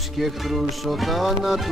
φίλους και να ο θάνατος.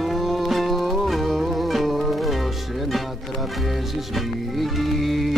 Ένα τραπέζι σμίγει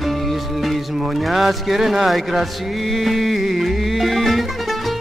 της λησμονιάς κερνάει κρασί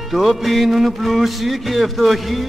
το πίνουν πλούσιοι και φτωχοί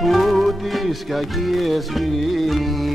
που τις κακίες μείνει.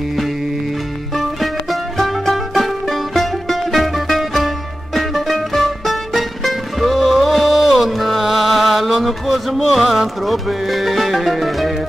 Κόσμο άνθρωπε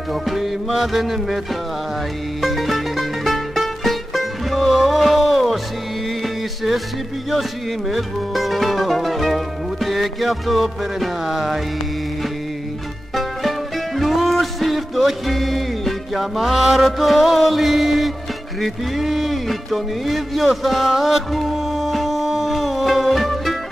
το χρήμα δεν μετράει Ποιος είσαι εσύ ποιος είμαι εγώ ούτε κι αυτό περνάει. Πλούσιοι φτωχοί κι αμαρτωλοί Κριτή τον ίδιο θα έχουν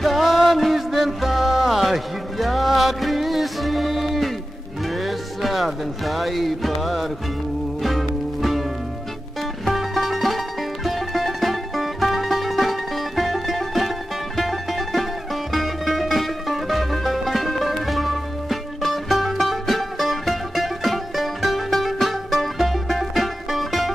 Κανείς δεν θα έχει διάκριση Μέσα δεν θα υπάρχουν.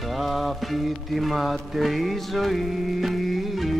Θα φυτιμάται η ζωή. παντοτινά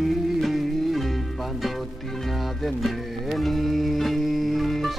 δεν μένεις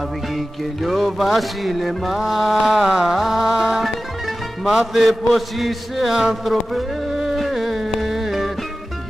Αυγή και λιό βασίλεμα μάθε πως είσαι άνθρωπε.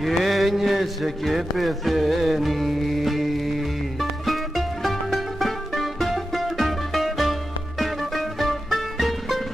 Γένιεσαι και πεθαίνεις.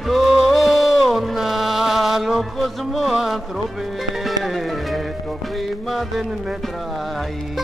Τον άλλο κόσμο άνθρωπε το χρήμα δεν μετράει.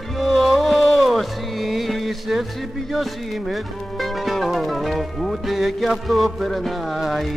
Ποιος είσαι εσύ ποιος είμαι εγώ ούτε κι αυτό περνάει.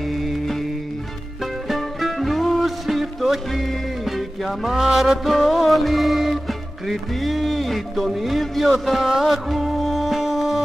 Πλούσιοι φτωχοί κι αμαρτωλοί κριτή τον ίδιο θα έχουν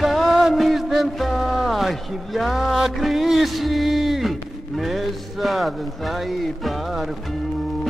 κανείς δεν θα έχει διάκριση μέσα δεν θα υπάρχουν